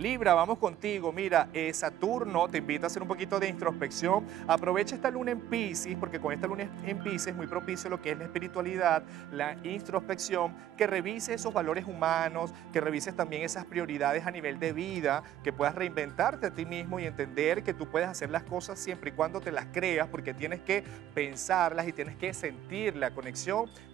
Libra, vamos contigo. Mira, eh, Saturno te invita a hacer un poquito de introspección. Aprovecha esta luna en Pisces, porque con esta luna en Pisces es muy propicio lo que es la espiritualidad, la introspección, que revises esos valores humanos, que revises también esas prioridades a nivel de vida, que puedas reinventarte a ti mismo y entender que tú puedes hacer las cosas siempre y cuando te las creas, porque tienes que pensarlas y tienes que sentir la conexión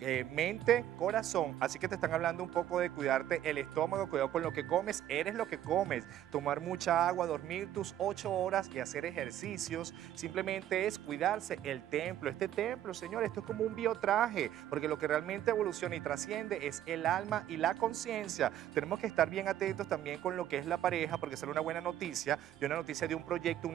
eh, mente, corazón. Así que te están hablando un poco de cuidarte el estómago, cuidado con lo que comes, eres lo que comes. Tomar mucha agua, dormir tus ocho horas y hacer ejercicios. Simplemente es cuidarse el templo. Este templo, señor, esto es como un biotraje, porque lo que realmente evoluciona y trasciende es el alma y la conciencia. Tenemos que estar bien atentos también con lo que es la pareja, porque sale una buena noticia y una noticia de un proyecto, un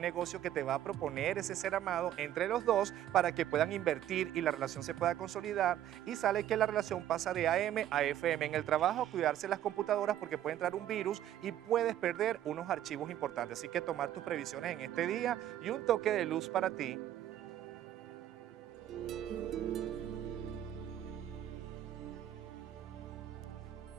negocio que te va a proponer ese ser amado entre los dos para que puedan invertir y la relación se pueda consolidar sale que la relación pasa de AM a FM. En el trabajo, cuidarse las computadoras porque puede entrar un virus y puedes perder unos archivos importantes. Así que tomar tus previsiones en este día y un toque de luz para ti.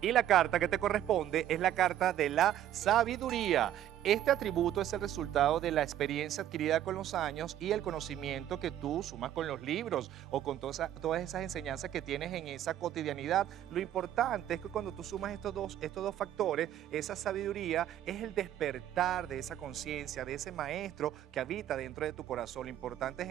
Y la carta que te corresponde es la carta de la sabiduría. Este atributo es el resultado de la experiencia adquirida con los años y el conocimiento que tú sumas con los libros o con todas esas, enseñanzas que tienes en esa cotidianidad. Lo importante es que cuando tú sumas estos dos, estos dos factores, esa sabiduría es el despertar de esa conciencia, de ese maestro que habita dentro de tu corazón. Lo importante es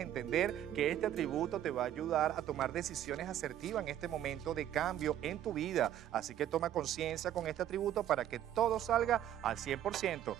entender que este atributo te va a ayudar a tomar decisiones asertivas en este momento de cambio en tu vida. Así que toma conciencia con este atributo para que todo salga al 100%.